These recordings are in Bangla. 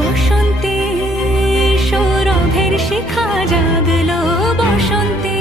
বসন্তে বসন্তে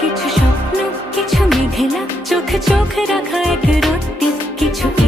কিছু স্বপ্ন কিছু মেঘেলা চোখে চোখ রাখা এক রোটি কিছু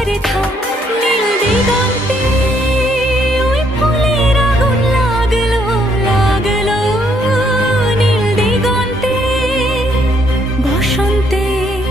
海的头